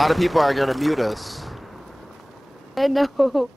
lot of people are gonna mute us. I know.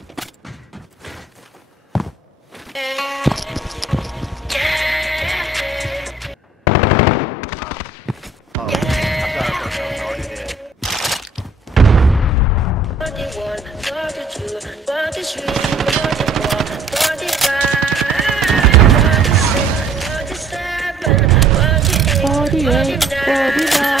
Forty-eight, forty-nine.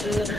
All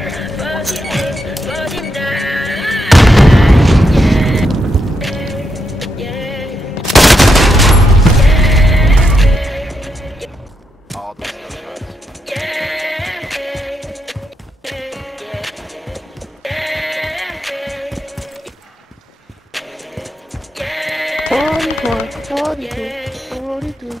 41, 42, 42.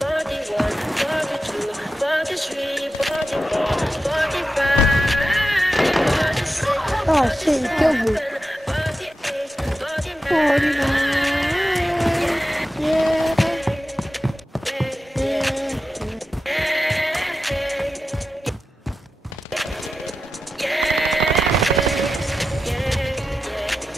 41, 42, 43, 44, 45, 46. Ah, sei, que eu vou. 49.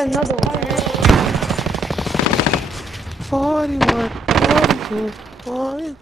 Got another one. 41, 42, 40.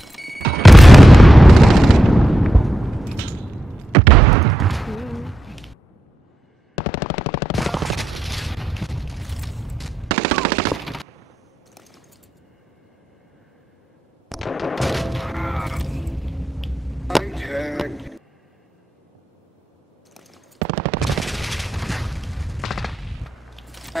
When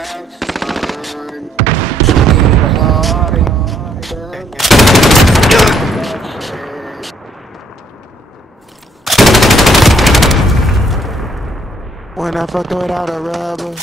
I throw it out a rubber.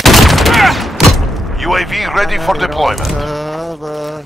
UAV ready for deployment. rubber.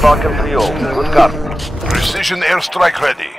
Falcon 3-0. Good copy. Precision airstrike ready.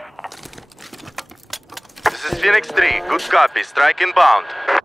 This is Phoenix 3. Good copy. Strike inbound.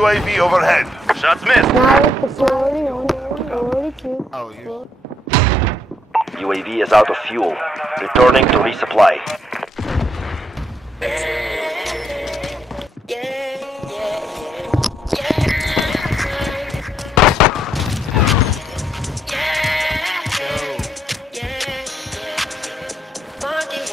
UAV overhead. Shots missed. Now it's the 41, 42. Oh, you. UAV is out of fuel. Returning to resupply.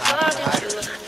I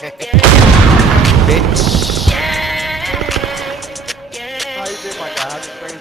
Bitch. How you doing, my guy? How's your crazy?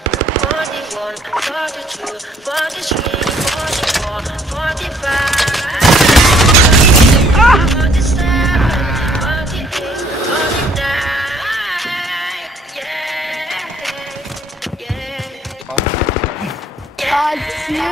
Ah, it's you.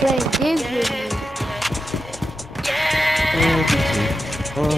Playing games.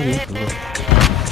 Holy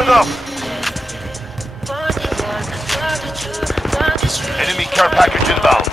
Up. Enemy care package inbound.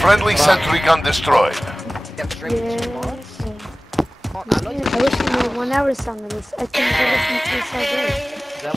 Friendly sentry gun destroyed. I wish we had one hour song of this. I think that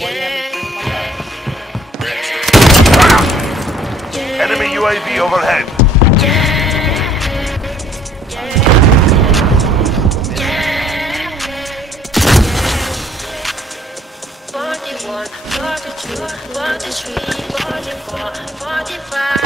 Enemy UAV overhead. Forty-one, forty-two, forty-three, forty-four, forty-five,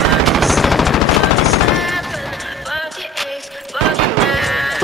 forty-six, forty-seven, forty-eight, forty-nine.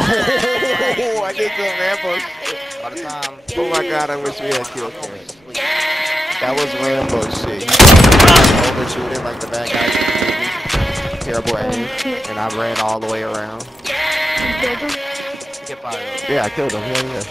Oh, I did some Rambo shit. The time. Oh my god, I wish we had kill cam. That was Rambo shit. Overshooting like the bad guys in the movie. Terrible aim. And I ran all the way around. Yeah, I killed him. Yeah, yeah.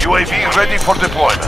UAV ready for deployment.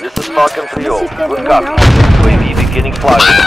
This is Falcon 3-0. Good copy. UAV beginning flight.